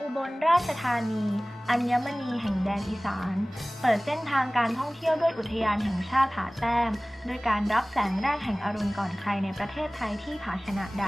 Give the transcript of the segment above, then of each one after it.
อุบลราชธานี อัญมณีแห่งแดนอีสาน เปิดเส้นทางการท่องเที่ยวด้วยอุทยานแห่งชาติผาแต้ม ด้วยการรับแสงแรกแห่งอรุณก่อนใครในประเทศไทยที่ผาชนะใด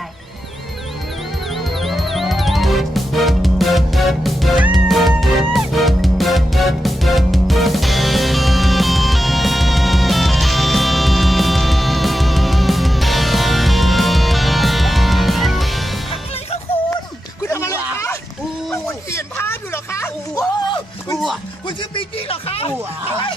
ปิ๊กกี้เหรอคะ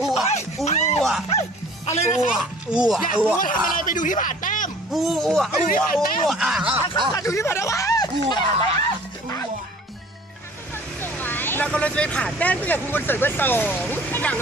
อู้อะไรอะไรอู้อะไรอู้อะไรอู้นะคะอู้อยากรู้ว่าทำอะไรไปดูที่ผาแต้มอู้อู้ไปดูที่ผาอู้แต้มอ่าอ่าอะค่ะดูที่ผาแต้มว้าอู้เรากำลังจะไปผาแต้มเพื่อกับคุณคนสวยเบอร์สองหลังจาก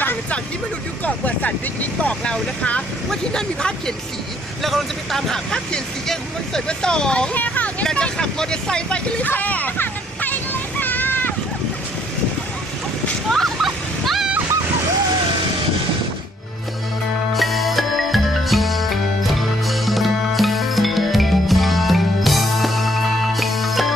หลังจากที่มนุษย์ยุคก่อนเปิดสันปิ๊กนิกบอกเรานะคะ ว่าที่นั่นมีภาพเขียนสีเรากำลังจะไปตามหาภาพเขียนสีองคุณคนสวยเบอร์สองโอเคค่ะงั้นเราจะขับมอเตอร์ไซค์ไปกันเลยค่ะ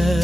อ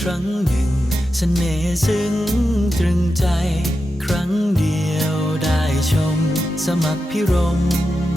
ครั้งหนึ่งสเสน่ห์ซึ้งตรึงใจ ครั้งเดียวได้ชม สมัครพิรม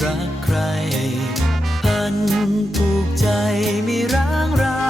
รักใคร พันผูกใจมีร้างรา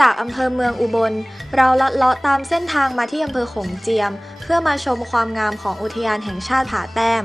จากอำเภอเมืองอุบล เราลัดเลาะตามเส้นทางมาที่อำเภอโขงเจียม เพื่อมาชมความงามของอุทยานแห่งชาติผาแต้ม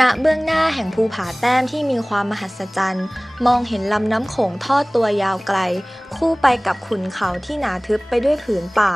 ณ เบื้องหน้าแห่งภูผาแต้มที่มีความมหัศจรรย์ มองเห็นลำน้ำโขงทอดตัวยาวไกล คู่ไปกับขุนเขาที่หนาทึบไปด้วยผืนป่า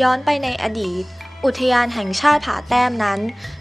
ย้อนไปในอดีต อุทยานแห่งชาติผาแต้มนั้น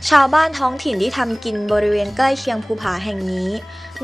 ชาวบ้านท้องถิ่นที่ทำกินบริเวณใกล้เคียงภูผาแห่งนี้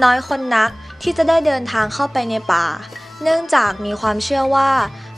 น้อยคนนักที่จะได้เดินทางเข้าไปในป่า เนื่องจากมีความเชื่อว่า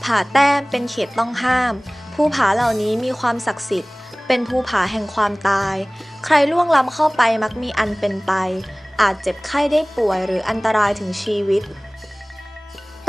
ผาแต้มเป็นเขตต้องห้าม ภูผาเหล่านี้มีความศักดิ์สิทธิ์ เป็นภูผาแห่งความตาย ใครล่วงล้ำเข้าไปมักมีอันเป็นไป อาจเจ็บไข้ได้ป่วยหรืออันตรายถึงชีวิต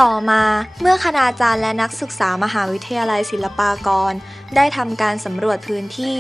ต่อมาเมื่อคณาจารย์และนักศึกษามหาวิทยาลัยศิลปากร ได้ทำการสำรวจพื้นที่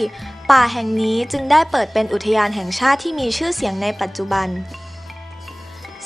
ป่าแห่งนี้จึงได้เปิดเป็นอุทยานแห่งชาติที่มีชื่อเสียงในปัจจุบัน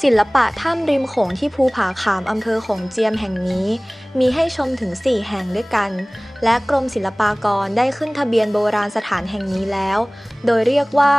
ศิลปะถ้ำริมโขงที่ภูผาขามอำเภอโขงเจียมแห่งนี้ มีให้ชมถึง 4 แห่งด้วยกัน และกรมศิลปากรได้ขึ้นทะเบียนโบราณสถานแห่งนี้แล้ว โดยเรียกว่า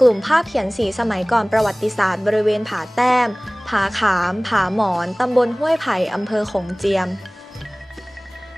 กลุ่มภาพเขียนสีสมัยก่อนประวัติศาสตร์บริเวณผาแต้ม ผาขาม ผาหมอน ตำบลห้วยไผ่อำเภอขงเจียม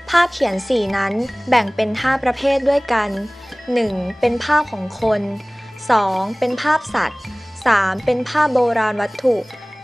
ภาพเขียนสีนั้นแบ่งเป็น 5 ประเภทด้วยกัน 1. เป็นภาพของคน 2. เป็นภาพสัตว์ 3. เป็นภาพโบราณวัตถุ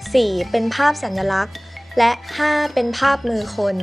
4. เป็นภาพสัญลักษณ์ และ 5. เป็นภาพมือคน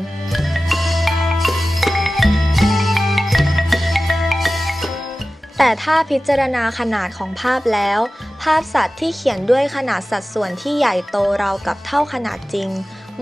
แต่ถ้าพิจารณาขนาดของภาพแล้ว ภาพสัตว์ที่เขียนด้วยขนาดสัดส่วนที่ใหญ่โตราวกับเท่าขนาดจริง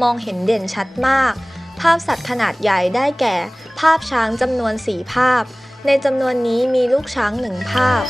มองเห็นเด่นชัดมาก ภาพสัตว์ขนาดใหญ่ได้แก่ ภาพช้างจำนวน4ภาพ ในจำนวนนี้มีลูกช้างหนึ่งภาพ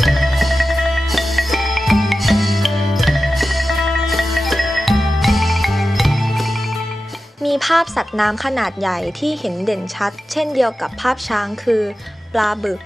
มีภาพสัตว์น้ำขนาดใหญ่ที่เห็นเด่นชัด เช่นเดียวกับภาพช้างคือ ปลาบึก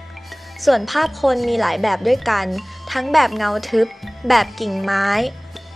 ส่วนภาพคนมีหลายแบบด้วยกัน ทั้งแบบเงาทึบ แบบกิ่งไม้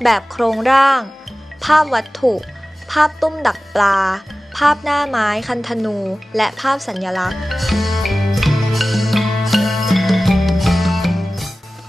แบบโครงร่าง ภาพวัตถุ ภาพตุ้มดักปลา ภาพหน้าไม้คันธนู และภาพสัญลักษณ์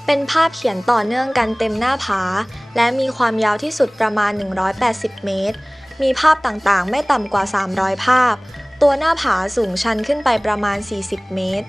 เป็นภาพเขียนต่อเนื่องกันเต็มหน้าผา และมีความยาวที่สุดประมาณ 180 เมตร มีภาพต่างๆ ไม่ต่ำกว่า 300 ภาพ ตัวหน้าผาสูงชันขึ้นไปประมาณ 40 เมตร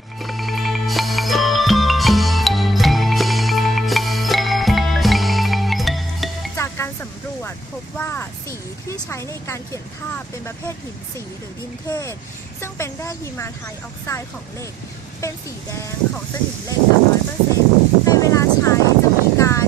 วจพบว่าสีที่ใช้ในการเขียนภาพเป็นประเภทหินสีหรือดินเทศ ซึ่งเป็นแร่ฮีมาไทออกไซด์ของเหล็ก เป็นสีแดงของสนิมเหล็กร้อยเปอร์เซ็นต์ในเวลาใช้จะมีการ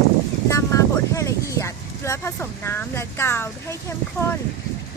นำมาบดให้ละเอียด และผสมน้ำและกาวให้เข้มข้น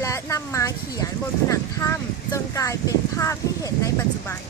และนำมาเขียนบนผนังถ้ำจนกลายเป็นภาพที่เห็นในปัจจุบัน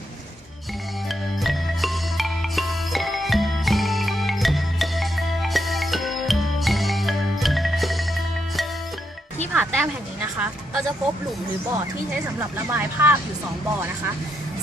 มแห่งนี้นะคะ เราจะพบหลุมหรือบ่อที่ใช้สำหรับระบายภาพอยู่ 2 บ่อนะคะ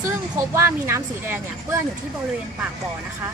ซึ่งพบว่ามีน้ำสีแดงเนี่ยเปื้อนอยู่ที่บริเวณปากบ่อนะคะ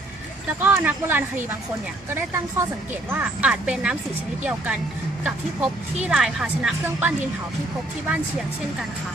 แล้วก็นักโบราณคดีบางคนเนี่ยก็ได้ตั้งข้อสังเกตว่าอาจเป็นน้ำสีชนิดเดียวกัน กับที่พบที่ลายภาชนะเครื่องปั้นดินเผาที่พบที่บ้านเชียงเช่นกันค่ะ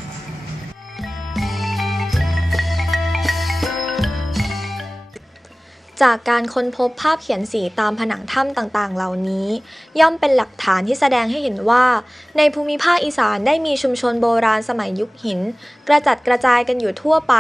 จากการค้นพบภาพเขียนสีตามผนังถ้ำต่างๆ เหล่านี้ ย่อมเป็นหลักฐานที่แสดงให้เห็นว่า ในภูมิภาคอีสานได้มีชุมชนโบราณสมัยยุคหิน กระจัดกระจายกันอยู่ทั่วไป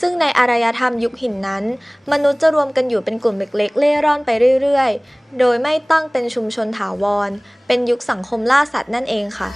ซึ่งในอารยธรรมยุคหินนั้น มนุษย์จะรวมกันอยู่เป็นกลุ่มเล็กๆ เล่ร่อนไปเรื่อยๆ โดยไม่ตั้งเป็นชุมชนถาวร เป็นยุคสังคมล่าสัตว์นั่นเองค่ะ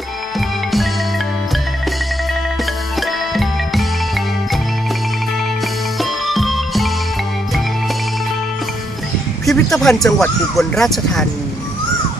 พิพิธภัณฑ์จังหวัดอุบลราชธานี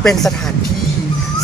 เป็นสถานที่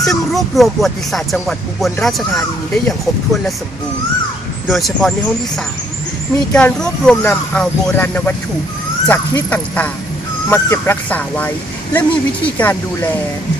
ซึ่งรวบรวมประวัติศาสตร์จังหวัดอุบลราชธานีได้อย่างครบถ้วนและสมบูรณ์ โดยเฉพาะในห้องที่ 3 มีการรวบรวมนำเอาโบราณวัตถุจากที่ต่างๆ มาเก็บรักษาไว้ และมีวิธีการดูแล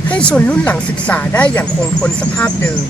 ให้ชนรุ่นหลังศึกษาได้อย่างคงทนสภาพเดิม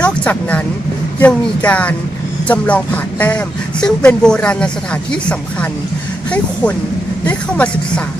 นอกจากนั้นยังมีการจำลองผาแต้ม ซึ่งเป็นโบราณสถานที่สำคัญ ให้คนได้เข้ามาศึกษา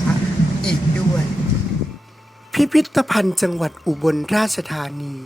พิพิธภัณฑ์จังหวัดอุบลราชธานี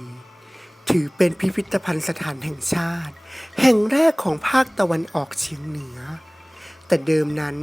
ถือเป็นพิพิธภัณฑ์สถานแห่งชาติ แห่งแรกของภาคตะวันออกเฉียงเหนือ แต่เดิมนั้น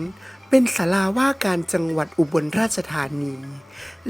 เป็นศาลาว่าการจังหวัดอุบลราชธานี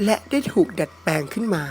และได้ถูกดัดแปลงขึ้นมา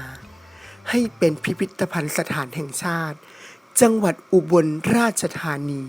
ให้เป็นพิพิธภัณฑ์สถานแห่งชาติ จังหวัดอุบลราชธานี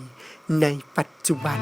ในปัจจุบัน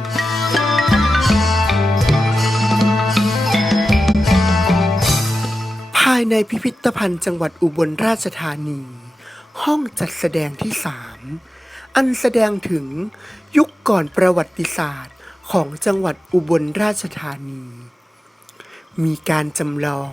ายในพิพิธภัณฑ์จังหวัดอุบลราชธานี ห้องจัดแสดงที่สามอันแสดงถึงยุคก่อนประวัติศาสตร์ของจังหวัดอุบลราชธานี มีการจำลอง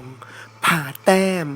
ผาแต้ม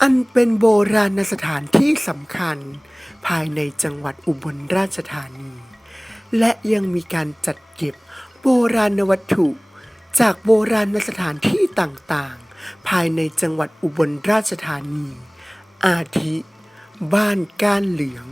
อันเป็นโบราณสถานที่สำคัญ ภายในจังหวัดอุบลราชธานี และยังมีการจัดเก็บโบราณวัตถุ จากโบราณสถานที่ต่างๆ ภายในจังหวัดอุบลราชธานี อาทิ บ้านก้านเหลือง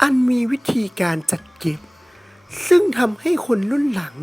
อันมีวิธีการจัดเก็บ ซึ่งทำให้คนรุ่นหลัง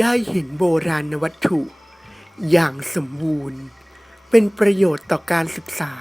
ได้เห็นโบราณวัตถุ อย่างสมบูรณ์ เป็นประโยชน์ต่อการศึกษา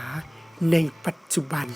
ในปัจจุบัน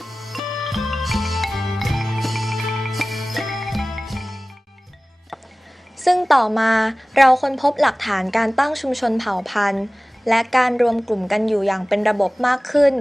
ซึ่งต่อมาเราค้นพบหลักฐานการตั้งชุมชนเผ่าพันธุ์ และการรวมกลุ่มกันอยู่อย่างเป็นระบบมากขึ้น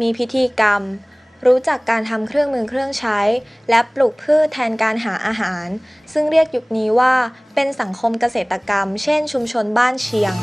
มีพิธีกรรม รู้จักการทำเครื่องมือเครื่องใช้ และปลูกพืชแทนการหาอาหาร ซึ่งเรียกยุคนี้ว่าเป็นสังคมเกษตรกรรม เช่นชุมชนบ้านเชียง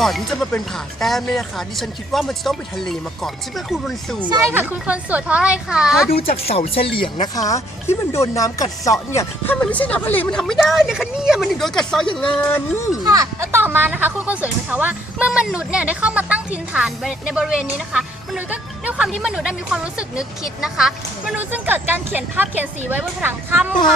ก่อนที่จะมาเป็นผาแต้มเนี่ยนะคะดิฉันคิดว่ามันจะต้องไปทะเลมาก่อนใช่ไหมคุณบนสวย ใช่ค่ะคุณคนสวยเพราะอะไรคะถ้าดูจากเสาเฉลียงนะคะ ที่มันโดนน้ำกัดเซาะเนี่ยถ้ามันไม่ใช่น้ำทะเลมันทำไม่ได้นะคะเนี่ยมันถึงโดนกัดเซาะอย่างนั้นค่ะ แล้วต่อมานะคะ คุณคนสวยเห็นไหมคะว่าเมื่อมนุษย์เนี่ยได้เข้ามาตั้งถิ่นฐานในบริเวณนี้นะคะ มนุษย์ก็ด้วยความที่มนุษย์ได้มีความรู้สึกนึกคิดนะคะ มนุษย์จึงเกิดการเขียนภาพเขียนสีไว้บนผนังถ้ำปลาค่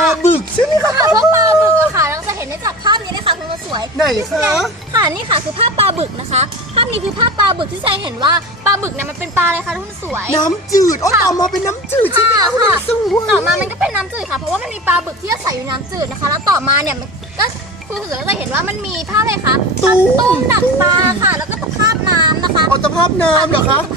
ะบึกใช่ไหมคะ ค่ะพวกปลาบึกอะค่ะเราจะเห็นได้จากภาพนี้เลยค่ะคุณคคนสวยไหนที่แสดคะงค่ะนี่ค่ะคือภาพปลาบึกนะคะ ภาพนี้คือภาพปลาบึกที่แสดงเห็นว่าปลาบึกเนี่ยมันเป็นปลาอะไรคะทุกคนสวย น้ำจืดอ๋อค่ะ ต่อมาเป็นน้ำจืดใช่ไหมคะคุณค่ะสวยต่อมามันก็เป็นน้ำจืดค่ะ เพราะว่ามันมีปลาบึกที่อาศัยอยู่น้ำจืดนะคะ แล้วต่อมาเนี่ยมันก็คุณสวยก็จะเห็นว่ามันมีภาพอะไรคะตุ้มตุ้มดักปลาค่ะ แล้วก็ตะภาพน้ำนะคะ เอาตะภาพน้ำเหรอคะตะ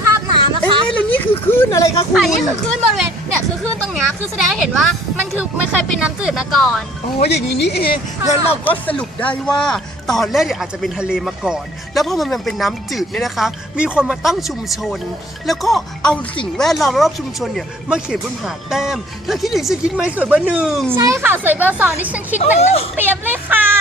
ภาพน้ำนะคะเอ๊ะแล้วนี่คือคลื่นอะไรคะคุณค่ะนี่คือคลื่นบริเวณเนี่ยคือคลื่นตรงเนี้ยคือแสดงให้เห็นว่ามันคือมันเคยเป็นน้ำจืดมาก่อน อ๋ออย่างนี้นี่เองค่ะงั้นเราก็สรุปได้ว่าตอนแรกเนี่ยอาจจะเป็นทะเลมาก่อน แล้วพอมันเป็นน้ำจืดเนี่ยนะคะ มีคนมาตั้งชุมชน แล้วก็เอาสิ่งแวดล้อมรอบชุมชนเนี่ยมาเขียนบนผาแต้มเธอคิดถึงฉันคิดไหมสวยเบอร์หนึ่งใช่ค่ะสวยเบอร์สองที่ฉันคิดเหมือนน้องเปียบเลยค่ะ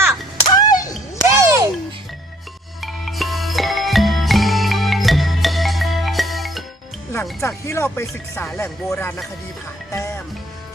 หลังจากที่เราไปศึกษาแหล่งโบราณคดีผาแต้ม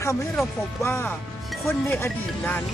ทำให้เราพบว่า คนในอดีตนั้น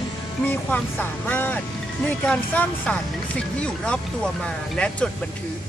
มีความสามารถในการสร้างสรรค์สิ่งที่อยู่รอบตัวมาและจดบันทึก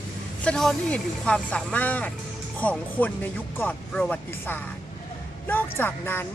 สะท้อนให้เห็นถึงความสามารถของคนในยุคก่อนประวัติศาสตร์ นอกจากนั้น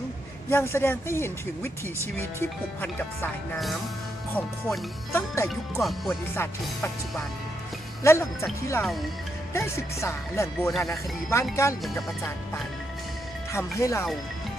ยังแสดงให้เห็นถึงวิถีชีวิตที่ผูกพันกับสายน้ำของคนตั้งแต่ยุคก่อนประวัติศาสตร์ถึงปัจจุบัน และหลังจากที่เรา ได้ศึกษาแหล่งโบราณคดีบ้านก้านเหลืองกับอาจารย์ไปทำให้เรา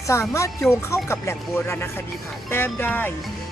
สามารถโยงเข้ากับแหล่งโบราณคดีผาแต้มได้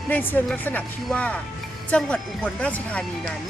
ในเชิงลักษณะที่ว่า จังหวัดอุบลราชธานีนั้น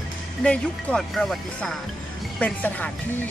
ในยุคก่อนประวัติศาสตร์ เป็นสถานที่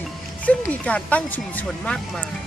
ซึ่งมีการตั้งชุมชนมากมาย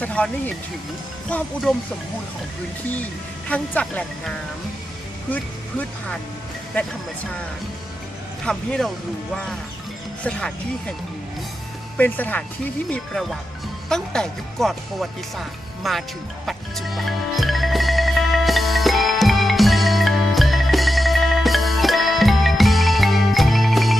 สะท้อนให้เห็นถึงความอุดมสมบูรณ์ของพื้นที่ทั้งจากแหล่งน้ำพืชพืชพันธุ์ และธรรมชาติทำให้เรารู้ว่า สถานที่แห่งนี้ เป็นสถานที่ที่มีประวัติ ตั้งแต่ยุคก่อนประวัติศาสตร์มาถึงปัจจุบัน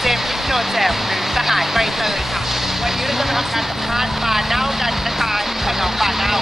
เจมส์พิโนแจมหรือสหายใบเตยค่ะ วันนี้เราจะมาทำการสัมภาษณ์ปลาเน่ากันนะคะกับน้องปลาเน่า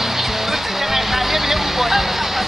รู้สึกยังไงคะเรียกไปเที่ยวอุบล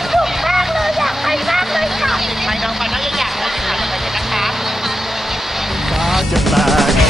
สนุกมากเลยอยากไปมากเลยค่ะไปน้องปลาเน่าอยากไปค่ะไปกันนะคะฟ้าจะตก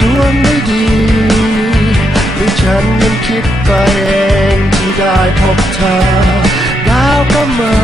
ดวงไม่ดีหรือฉันมันคิดไปเองที่ได้พบเธอดวก็เหมื ฉันมันคิดไปเองที่ได้พบเธอแล้วก็มา